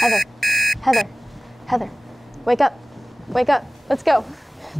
Heather, Heather, Heather, wake up, wake up. Let's go.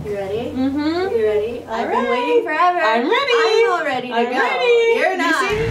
You ready? Mm-hmm. You ready? I've been ready. waiting forever. I'm ready. I'm all ready to I'm go. ready. You're You not. see?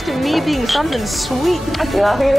Cheers to me being something sweet. You love me?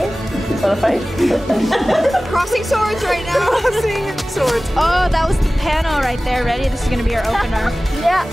Want to fight? Crossing swords right now. Crossing swords. Oh, that was the panel right there. Ready? This is gonna be our opener. Yeah.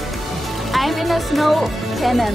I'm in a snow cannon.